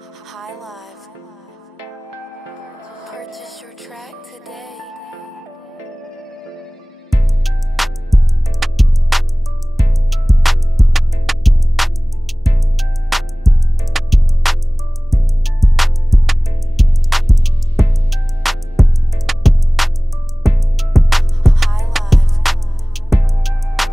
High Live. Purchase your track today.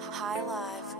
High Life.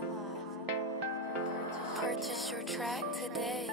Purchase your track today.